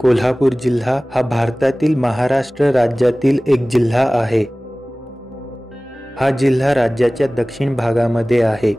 कोल्हापूर जिल्हा हा भारतातील महाराष्ट्र राज्यातील एक जिल्हा आहे. हा जिल्हा राज्याच्या दक्षिण भागामध्ये आहे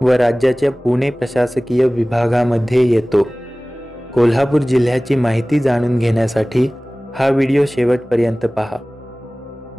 व राज्याच्या पुणे प्रशासकीय विभागामध्ये येतो. कोल्हापूर जिल्ह्याची माहिती जाणून घेण्यासाठी हा व्हिडिओ शेवटपर्यंत पहा.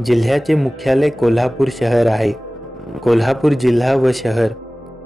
जिल्ह्याचे मुख्यालय कोल्हापूर शहर आहे. कोल्हापूर जिल्हा व शहर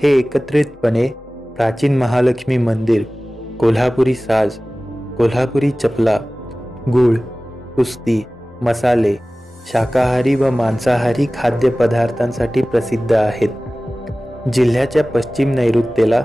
हे एकत्रितपणे प्राचीन महालक्ष्मी मंदिर कोल्हापुरी साज कोल्हापुरी चपला गूळ कुस्ती मसाले शाकाहारी व मांसाहारी खाद्यपदार्थांसाठी प्रसिद्ध आहेत. जिल्ह्याच्या पश्चिम नैऋत्येला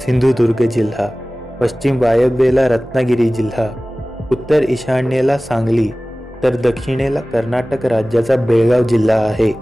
सिंधुदुर्ग जिल्हा पश्चिम वायव्येला रत्नागिरी जिल्हा उत्तर ईशान्येला सांगली तर दक्षिणेला कर्नाटक राज्याचा बेळगाव जिल्हा आहे.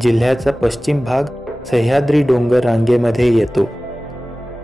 जिल्ह्याचा पश्चिम भाग सह्याद्री डोंगर रांगेमध्ये येतो.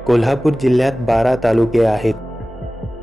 कोल्हापूर जिल्ह्यात बारा तालुके आहेत.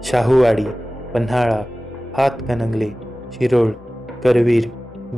शाहूवाडी पन्हाळा हातकणंगले शिरोळ करवीर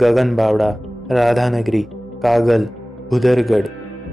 गगनबावडा राधानगरी कागल भुदरगड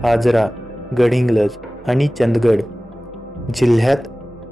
आजरा गडिंग्लज आणि चंदगड. जिल्ह्यात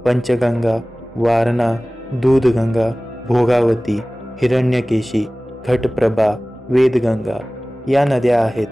पंचगंगा वारणा दूधगंगा भोगावती हिरण्यकेशी घटप्रभा वेदगंगा या नद्या आहेत.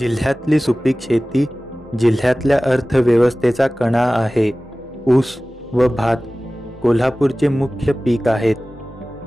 जिल्ह्यातली सुपीक शेती जिल्ह्यातल्या अर्थव्यवस्थेचा कणा आहे. ऊस व भात कोल्हापूरचे मुख्य पीक आहेत.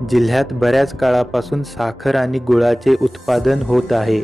जिल्ह्यात बऱ्याच काळापासून साखर आणि गुळाचे उत्पादन होत आहे.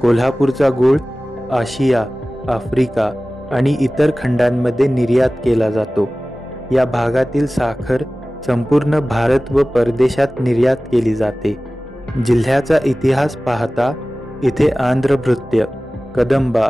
कोल्हापूरचा गुळ आशिया आफ्रिका आणि इतर खंडांमध्ये निर्यात केला जातो. या भागातील साखर संपूर्ण भारत व परदेशात निर्यात केली जाते. जिल्ह्याचा इतिहास पाहता इथे आंध्रभृत्य कदंबा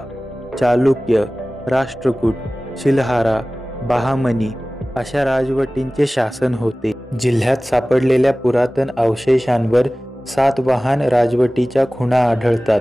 चालुक्य राष्ट्रकूट शिलहारा बहामनी अशा राजवटींचे शासन होते. जिल्ह्यात सापडलेल्या पुरातन अवशेषांवर सातवाहन राजवटीच्या खुणा आढळतात.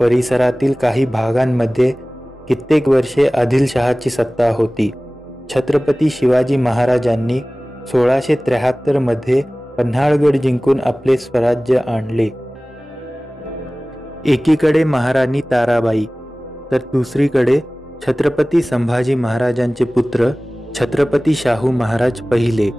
परिसरातील काही भागांमध्ये कित्येक वर्षे आदिलशहाची सत्ता होती. छत्रपती शिवाजी महाराजांनी सोळाशे त्र्याहत्तरमध्ये पन्हाळगड जिंकून आपले स्वराज्य आणले. एकीकडे महाराणी ताराबाई तर दुसरीकडे छत्रपती संभाजी महाराजांचे पुत्र छत्रपती शाहू महाराज पहिले.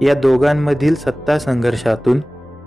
या दोघांमधील सत्ता संघर्षातून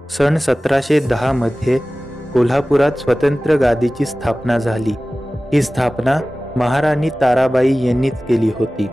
सन सतराशे दहामध्ये कोल्हापुरात स्वतंत्र गादीची स्थापना झाली. ही स्थापना महाराणी ताराबाई यांनीच केली होती.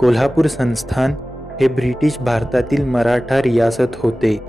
कोल्हापूर संस्थान हे ब्रिटिश भारतातील मराठा रियासत होते.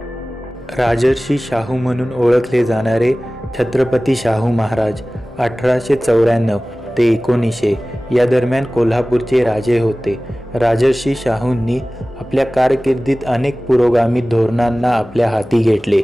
राजर्षी शाहू म्हणून ओळखले जाणारे छत्रपती शाहू महाराज अठराशे चौऱ्याण्णव ते एकोणीसशे. या दरम्यान कोल्हापूरचे राजे होते. राजर्षी शाहूंनी आपल्या कारकिर्दीत अनेक पुरोगामी धोरणांना आपल्या हाती घेतले.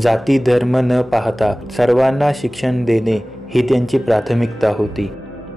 जाती धर्म न पाहता सर्वांना शिक्षण देणे ही त्यांची प्राथमिकता होती.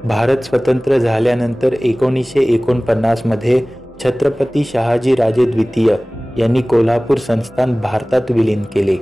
भारत स्वतंत्र झाल्यानंतर एकोणीसशे एकोणपन्नासमध्ये छत्रपती शहाजी राजे द्वितीय यांनी कोल्हापूर संस्थान भारतात विलीन केले.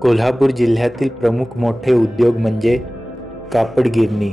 कोल्हापूर जिल्ह्यातील प्रमुख मोठे उद्योग म्हणजे कापड गिरणी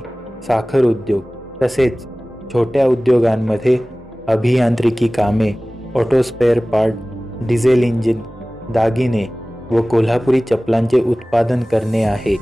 साखर उद्योग तसेच छोट्या उद्योगांमध्ये अभियांत्रिकी कामे auto spare part diesel engine दागिने व कोल्हापुरी चप्पलांचे उत्पादन करणे आहे.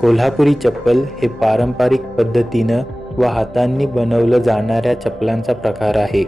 कोल्हापुरी चप्पल हे पारंपरिक पद्धतीनं व हातांनी बनवलं जाणाऱ्या चप्पलांचा प्रकार आहे.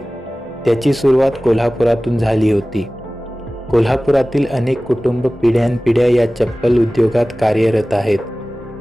त्याची सुरुवात कोल्हापुरातून झाली होती. कोल्हापुरातील अनेक कुटुंब पिढ्यानपिढ्या या चप्पल उद्योगात कार्यरत आहेत.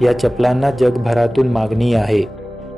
या चपलांना जगभरातून मागणी आहे.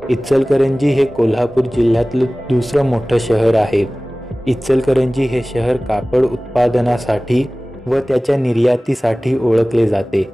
इचलकरंजी हे कोल्हापूर जिल्ह्यातलं दुसरं मोठं शहर आहे. इचलकरंजी हे शहर कापड उत्पादनासाठी व त्याच्या निर्यातीसाठी ओळखले जाते.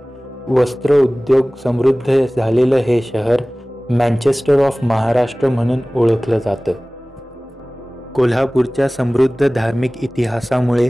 वस्त्र उद्योग समृद्ध झालेलं हे शहर मँचेस्टर ऑफ महाराष्ट्र म्हणून ओळखलं जातं. कोल्हापूरच्या समृद्ध धार्मिक इतिहासामुळे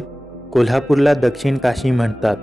कोल्हापूरला दक्षिण काशी म्हणतात.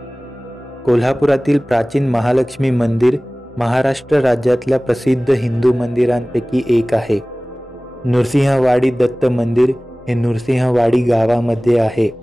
कोल्हापुरातील प्राचीन महालक्ष्मी मंदिर महाराष्ट्र राज्यातल्या प्रसिद्ध हिंदू मंदिरांपैकी एक आहे. नृसिंहवाडी दत्त मंदिर हे नृसिंहवाडी गावामध्ये आहे.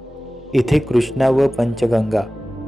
इथे कृष्णा व पंचगंगा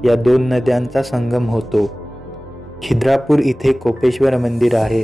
या दोन नद्यांचा संगम होतो. खिद्रापूर इथे कोपेश्वर मंदिर आहे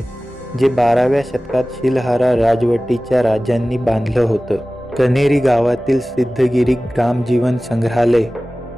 जे बाराव्या शतकात शिलहारा राजवटीच्या राजांनी बांधलं होतं. कनेरी गावातील सिद्धगिरी ग्रामजीवन संग्रहालय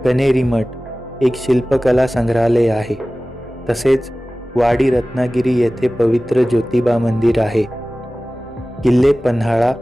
कनेरी मठ एक शिल्पकला संग्रहालय आहे. तसेच वाडी रत्नागिरी येथे पवित्र ज्योतिबा मंदिर आहे. किल्ले पन्हाळा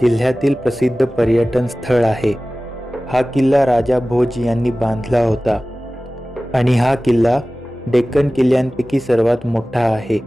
जिल्ह्यातील प्रसिद्ध पर्यटन स्थळ आहे. हा किल्ला राजा भोज यांनी बांधला होता आणि हा किल्ला डेक्कन किल्ल्यांपैकी सर्वात मोठा आहे.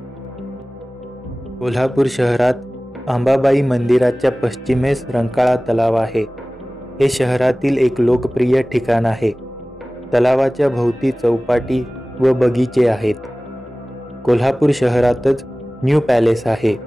कोल्हापूर शहरात अंबाबाई मंदिराच्या पश्चिमेस रंकाळा तलाव आहे. हे शहरातील एक लोकप्रिय ठिकाण आहे. तलावाच्या भोवती चौपाटी व बगीचे आहेत. कोल्हापूर शहरातच न्यू पॅलेस आहे.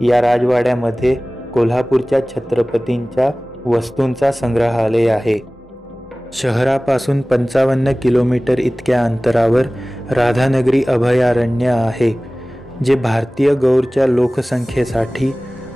या राजवाड्यामध्ये कोल्हापूरच्या छत्रपतींच्या वस्तूंचा संग्रहालय आहे. शहरापासून पंचावन्न किलोमीटर इतक्या अंतरावर राधानगरी अभयारण्य आहे जे भारतीय गौरच्या लोकसंख्येसाठी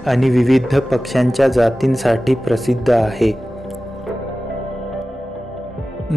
आणि विविध पक्ष्यांच्या जातींसाठी प्रसिद्ध आहे.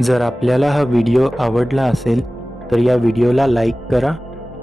जर आपल्याला हा व्हिडिओ आवडला असेल तर या व्हिडिओला लाईक करा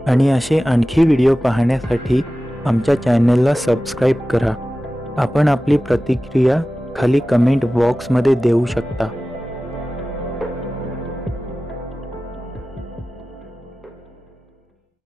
आणि असे आणखी व्हिडिओ पाहण्यासाठी आमच्या चॅनलला सबस्क्राईब करा. आपण आपली प्रतिक्रिया खाली कमेंट बॉक्समध्ये देऊ शकता.